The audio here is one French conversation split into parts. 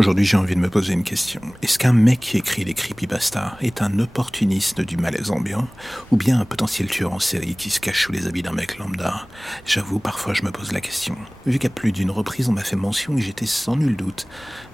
Aujourd'hui, j'ai envie de me poser une question. Est-ce qu'un mec qui écrit les creepypastas est un opportuniste du malaise ambiant ou bien un potentiel tueur en série qui se cache sous les habits d'un mec lambda? J'avoue, parfois je me pose la question. Vu qu'à plus d'une reprise, on m'a fait mention et j'étais sans nul doute,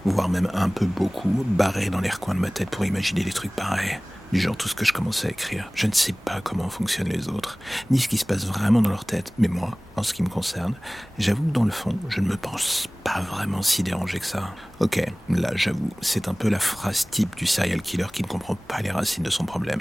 voire même un peu beaucoup, barré dans les recoins de ma tête pour imaginer des trucs pareils du genre tout ce que je commençais à écrire. Je ne sais pas comment fonctionnent les autres, ni ce qui se passe vraiment dans leur tête, mais moi, en ce qui me concerne, j'avoue que dans le fond, je ne me pense pas vraiment si dérangé que ça. Ok, là j'avoue, c'est un peu la phrase type du serial killer qui ne comprend pas les racines de son problème.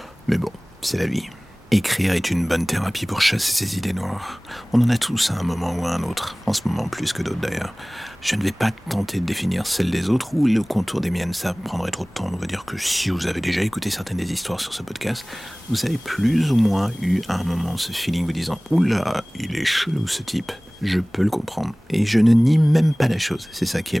Mais bon, c'est la vie. Écrire est une bonne thérapie pour chasser ses idées noires. On en a tous à un moment ou à un autre, en ce moment plus que d'autres d'ailleurs. Je ne vais pas tenter de définir celle des autres ou le contour des miennes, ça prendrait trop de temps. On va dire que si vous avez déjà écouté certaines des histoires sur ce podcast, vous avez plus ou moins eu à un moment ce feeling vous disant Oula, il est chelou ce type. Je peux le comprendre. Et je ne nie même pas la chose, c'est ça qui est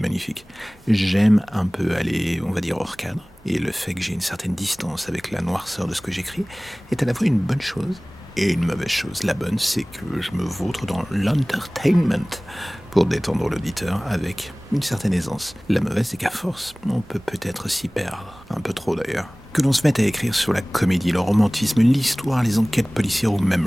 magnifique. J'aime un peu aller, on va dire, hors cadre et le fait que j'ai une certaine distance avec la noirceur de ce que j'écris est à la fois une bonne chose et une mauvaise chose. La bonne, c'est que je me vautre dans l'entertainment pour détendre l'auditeur avec une certaine aisance. La mauvaise, c'est qu'à force, on peut peut-être s'y perdre. Un peu trop d'ailleurs que l'on se mette à écrire sur la comédie, le romantisme, l'histoire, les enquêtes policières ou même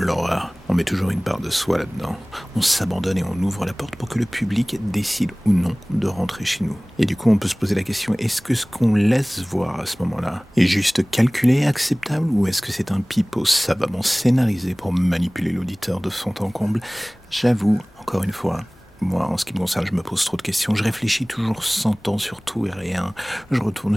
l'horreur. On met toujours une part de soi là-dedans. On s'abandonne et on ouvre la porte pour que le public décide ou non de rentrer chez nous. Et du coup, on peut se poser la question, est-ce que ce qu'on laisse voir à ce moment-là est juste calculé acceptable ou est-ce que c'est un pipeau savamment scénarisé pour manipuler l'auditeur de fond en comble? J'avoue, encore une fois, moi, en ce qui me concerne, je me pose trop de questions. Je réfléchis toujours cent ans sur tout et rien. Je retourne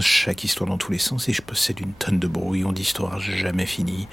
chaque histoire dans tous les sens et je possède une tonne de brouillons d'histoires jamais finies,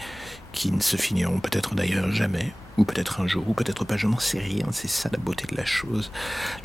qui ne se finiront peut-être d'ailleurs jamais, ou peut-être un jour, ou peut-être pas, je n'en sais rien. C'est ça la beauté de la chose.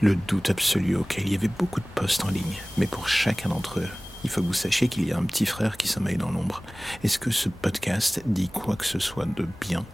Le doute absolu auquel il y avait beaucoup de postes en ligne. Mais pour chacun d'entre eux, il faut que vous sachiez qu'il y a un petit frère qui sommeille dans l'ombre. Est-ce que ce podcast dit quoi que ce soit de bien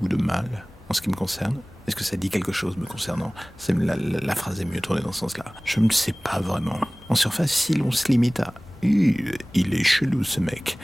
ou de mal en ce qui me concerne? Est-ce que ça dit quelque chose me concernant? C'est la, phrase est mieux tournée dans ce sens-là. Je ne sais pas vraiment. En surface, si l'on se limite à il est chelou ce mec.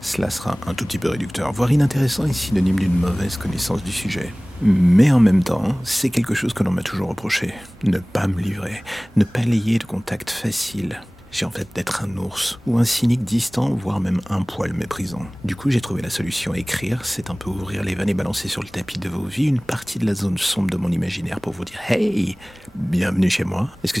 Cela sera un tout petit peu réducteur, voire inintéressant et synonyme d'une mauvaise connaissance du sujet. Mais en même temps, c'est quelque chose que l'on m'a toujours reproché. Ne pas me livrer, ne pas lier de contact facile. J'ai en fait d'être un ours, ou un cynique distant, voire même un poil méprisant. Du coup, j'ai trouvé la solution. Écrire, c'est un peu ouvrir les vannes et balancer sur le tapis de vos vies une partie de la zone sombre de mon imaginaire pour vous dire Hey, bienvenue chez moi. Est-ce que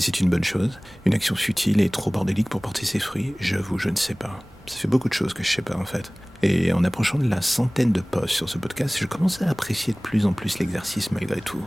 c'est une bonne chose? Une action futile et trop bordélique pour porter ses fruits? J'avoue, je ne sais pas. Ça fait beaucoup de choses que je sais pas en fait. Et en approchant de la centaine de posts sur ce podcast, je commence à apprécier de plus en plus l'exercice malgré tout.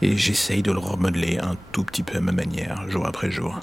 Et j'essaye de le remodeler un tout petit peu à ma manière, jour après jour.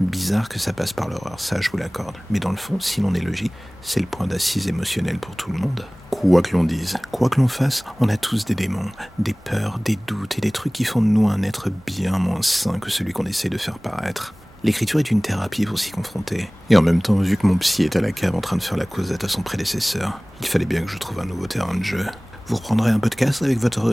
Bizarre que ça passe par l'horreur, ça je vous l'accorde. Mais dans le fond, si l'on est logique, c'est le point d'assise émotionnel pour tout le monde. Quoi que l'on dise, quoi que l'on fasse, on a tous des démons, des peurs, des doutes et des trucs qui font de nous un être bien moins sain que celui qu'on essaie de faire paraître. L'écriture est une thérapie pour s'y confronter. Et en même temps, vu que mon psy est à la cave en train de faire la causette à son prédécesseur, il fallait bien que je trouve un nouveau terrain de jeu. Vous reprendrez un podcast avec votre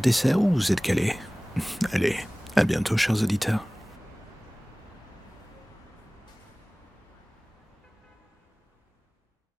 dessert ou vous êtes calé? Allez, à bientôt chers auditeurs.